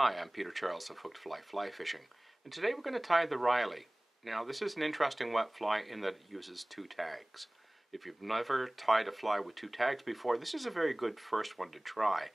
Hi, I'm Peter Charles of Hooked4Life Fly Fishing, and today we're going to tie the Riley. Now, this is an interesting wet fly in that it uses two tags. If you've never tied a fly with two tags before, this is a very good first one to try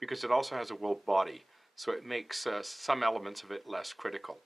because it also has a wool body, so it makes uh, some elements of it less critical.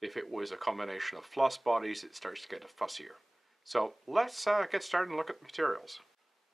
If it was a combination of floss bodies, it starts to get fussier. So let's uh, get started and look at the materials.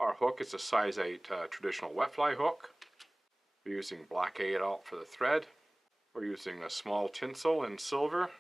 Our hook is a size 8 uh, traditional wet fly hook. We're using black 8 aught for the thread. We're using a small tinsel in silver.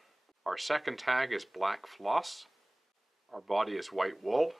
Our second tag is black floss. Our body is white wool.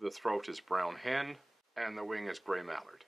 The throat is brown hen. And the wing is gray mallard.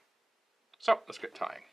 So let's get tying.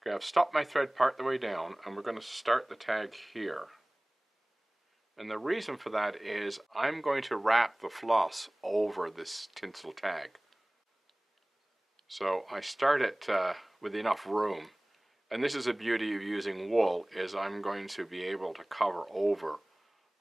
Okay, I've stopped my thread part the way down and we're going to start the tag here. And the reason for that is I'm going to wrap the floss over this tinsel tag. So I start it uh, with enough room. And this is the beauty of using wool, is I'm going to be able to cover over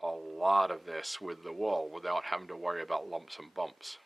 a lot of this with the wool without having to worry about lumps and bumps.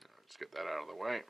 Let's get that out of the way.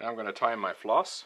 Now I'm going to tie my floss.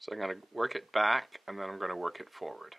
So I'm going to work it back and then I'm going to work it forward.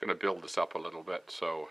Going to build this up a little bit so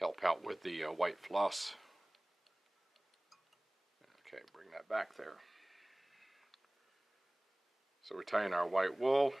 help out with the uh, white floss. Okay, bring that back there. So we're tying our white wool.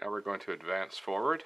Now we're going to advance forward.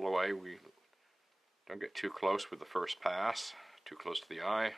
All the way. We don't get too close with the first pass, too close to the eye.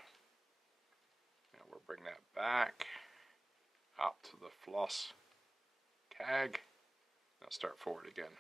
Now we'll bring that back out to the floss tag. Now start forward again.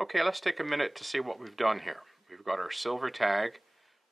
Okay, let's take a minute to see what we've done here. We've got our silver tag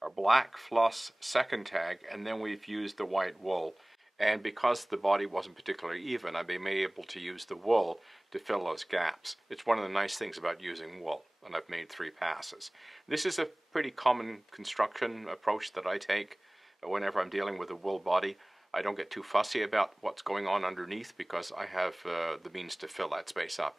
our black floss second tag, and then we've used the white wool. And because the body wasn't particularly even, I've been able to use the wool to fill those gaps. It's one of the nice things about using wool, and I've made three passes. This is a pretty common construction approach that I take whenever I'm dealing with a wool body. I don't get too fussy about what's going on underneath because I have uh, the means to fill that space up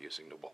using the wool.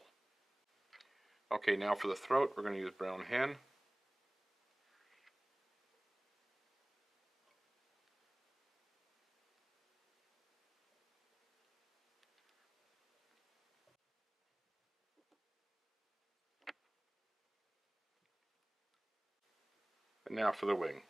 Okay, now for the throat, we're going to use brown hen. Now for the wing.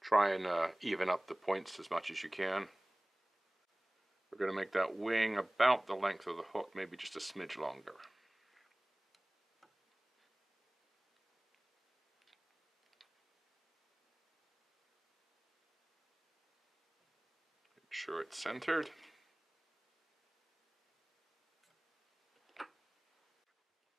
Try and uh, even up the points as much as you can. We're going to make that wing about the length of the hook, maybe just a smidge longer. Make sure it's centered.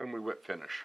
And we whip finish.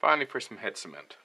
Finally for some head cement.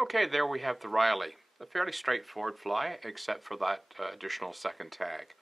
Okay, there we have the Riley. A fairly straightforward fly, except for that uh, additional second tag.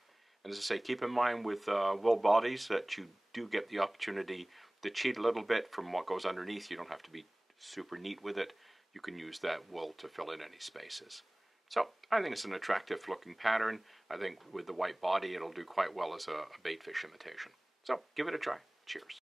And as I say, keep in mind with uh, wool bodies that you do get the opportunity to cheat a little bit from what goes underneath. You don't have to be super neat with it. You can use that wool to fill in any spaces. So I think it's an attractive looking pattern. I think with the white body it'll do quite well as a, a bait fish imitation. So give it a try. Cheers.